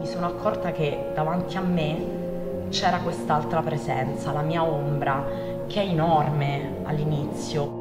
mi sono accorta che davanti a me c'era quest'altra presenza, la mia ombra, che è enorme all'inizio.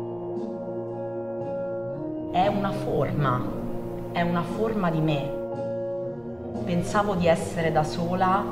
È una forma, è una forma di me. Pensavo di essere da sola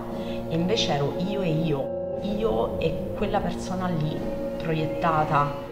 e invece ero io e io, io e quella persona lì proiettata.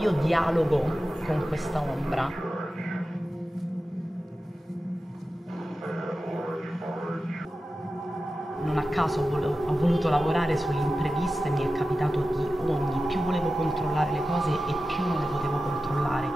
Io dialogo con questa ombra. Non a caso ho voluto lavorare sulle impreviste e mi è capitato di ogni, più volevo controllare le cose e più non le potevo controllare.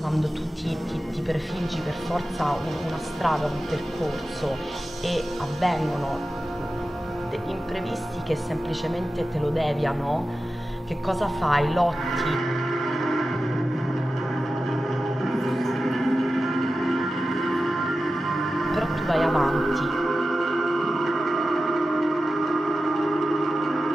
Quando tu ti, ti, ti prefiggi per forza una strada, un percorso e avvengono imprevisti che semplicemente te lo deviano, che cosa fai? Lotti vai avanti.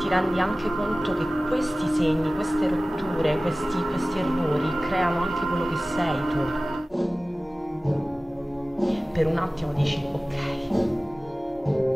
Ti rendi anche conto che questi segni, queste rotture, questi, questi errori creano anche quello che sei tu. Per un attimo dici ok,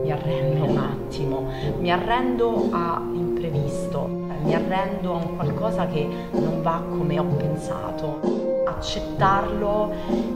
mi arrendo un attimo, mi arrendo a imprevisto, mi arrendo a un qualcosa che non va come ho pensato accettarlo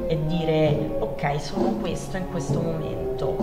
e dire ok, sono questo in questo momento.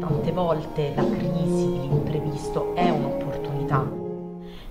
Tante volte la crisi, l'imprevisto è un'opportunità,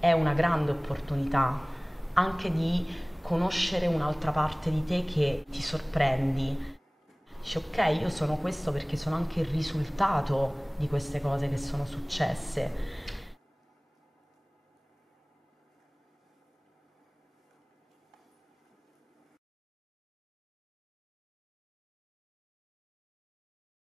è una grande opportunità anche di conoscere un'altra parte di te che ti sorprendi. Dici ok, io sono questo perché sono anche il risultato di queste cose che sono successe